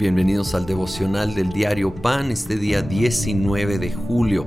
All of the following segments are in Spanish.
Bienvenidos al devocional del diario Pan, este día 19 de julio.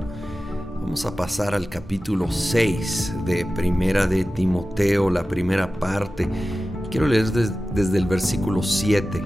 Vamos a pasar al capítulo 6 de Primera de Timoteo, la primera parte. Quiero leer desde el versículo 7.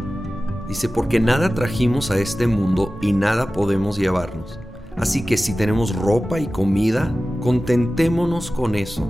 Dice, porque nada trajimos a este mundo y nada podemos llevarnos. Así que si tenemos ropa y comida, contentémonos con eso.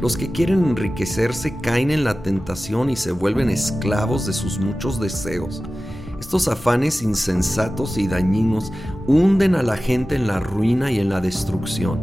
Los que quieren enriquecerse caen en la tentación y se vuelven esclavos de sus muchos deseos. Estos afanes insensatos y dañinos hunden a la gente en la ruina y en la destrucción,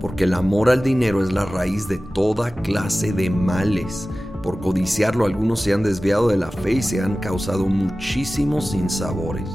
porque el amor al dinero es la raíz de toda clase de males. Por codiciarlo algunos se han desviado de la fe y se han causado muchísimos sinsabores.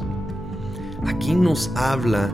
Aquí nos habla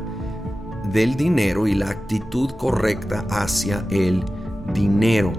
del dinero y la actitud correcta hacia el dinero.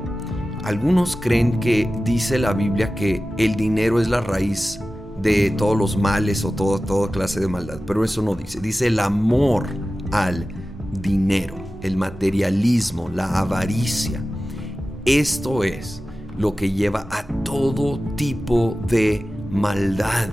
Algunos creen que dice la Biblia que el dinero es la raíz de todos los males o todo, toda clase de maldad, pero eso no dice. Dice el amor al dinero, el materialismo, la avaricia. Esto es lo que lleva a todo tipo de maldad,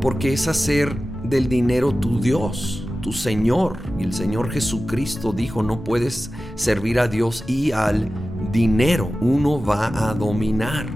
porque es hacer del dinero tu Dios tu Señor. Y el Señor Jesucristo dijo, no puedes servir a Dios y al dinero. Uno va a dominar.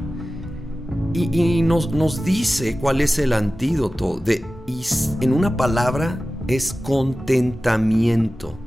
Y, nos, nos, dice cuál es el antídoto. De, y en una palabra es contentamiento.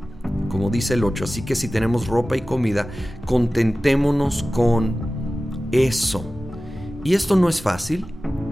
Como dice el 8. Así que si tenemos ropa y comida, contentémonos con eso. Y esto no es fácil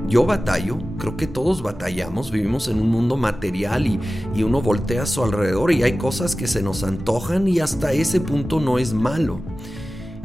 yo batallo, creo que todos batallamos, vivimos en un mundo material y, y, uno voltea a su alrededor y hay cosas que se nos antojan y hasta ese punto no es malo.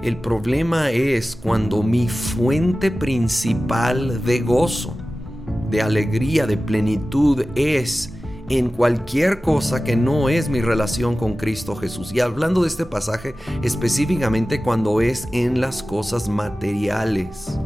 El problema es cuando mi fuente principal de gozo, de alegría, de plenitud es en cualquier cosa que no es mi relación con Cristo Jesús. Y hablando de este pasaje específicamente cuando es en las cosas materiales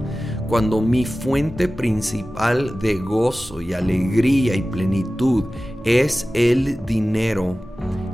cuando mi fuente principal de gozo y alegría y plenitud es el dinero,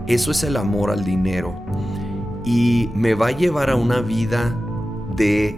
eso es el amor al dinero. Y me va a llevar a una vida de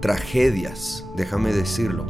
tragedias, déjame decirlo,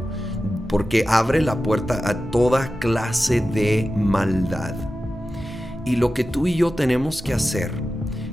porque abre la puerta a toda clase de maldad. Y lo que tú y yo tenemos que hacer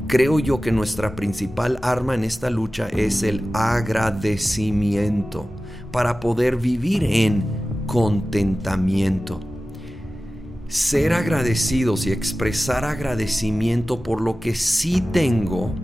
creo yo que nuestra principal arma en esta lucha es el agradecimiento para poder vivir en contentamiento. Ser agradecidos y expresar agradecimiento por lo que sí tengo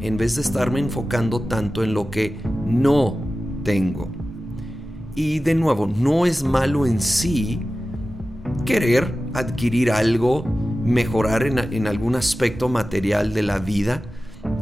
en vez de estarme enfocando tanto en lo que no tengo. Y de nuevo, no es malo en sí querer adquirir algo mejorar en, algún aspecto material de la vida,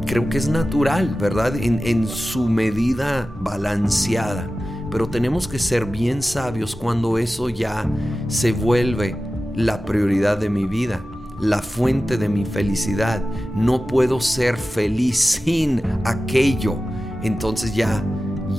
creo que es natural, ¿verdad? En, su medida balanceada. Pero tenemos que ser bien sabios cuando eso ya se vuelve la prioridad de mi vida, la fuente de mi felicidad. No puedo ser feliz sin aquello. Entonces ya,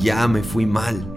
ya me fui mal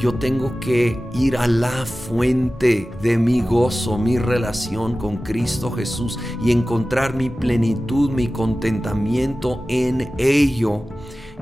yo tengo que ir a la fuente de mi gozo, mi relación con Cristo Jesús y encontrar mi plenitud, mi contentamiento en ello.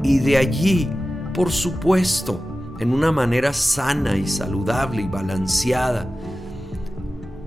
Y de allí, por supuesto, en una manera sana y saludable y balanceada,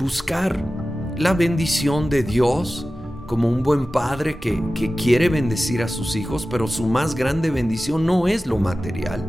buscar la bendición de Dios como un buen padre que, que quiere bendecir a sus hijos, pero su más grande bendición no es lo material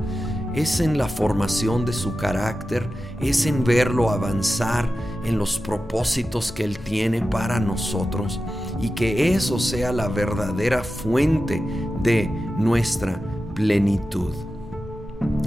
es en la formación de su carácter, es en verlo avanzar en los propósitos que Él tiene para nosotros y que eso sea la verdadera fuente de nuestra plenitud.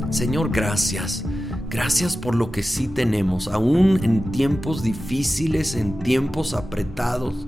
Señor, gracias. Gracias por lo que sí tenemos, aún en tiempos difíciles, en tiempos apretados.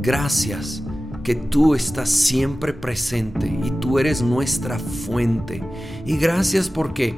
Gracias que tú estás siempre presente y tú eres nuestra fuente. Y gracias porque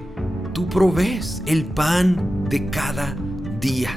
tú provees el pan de cada día.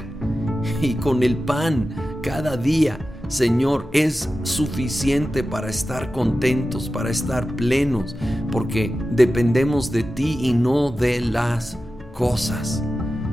Y con el pan cada día, Señor, es suficiente para estar contentos, para estar plenos, porque dependemos de ti y no de las cosas.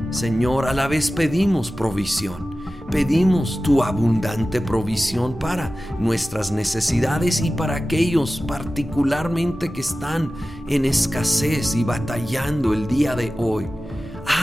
Señor, a la vez pedimos provisión pedimos tu abundante provisión para nuestras necesidades y para aquellos particularmente que están en escasez y batallando el día de hoy.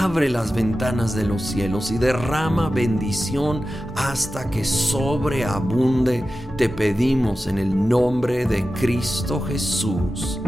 abre las ventanas de los cielos y derrama bendición hasta que sobreabunde. Te pedimos en el nombre de Cristo Jesús.